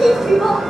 何?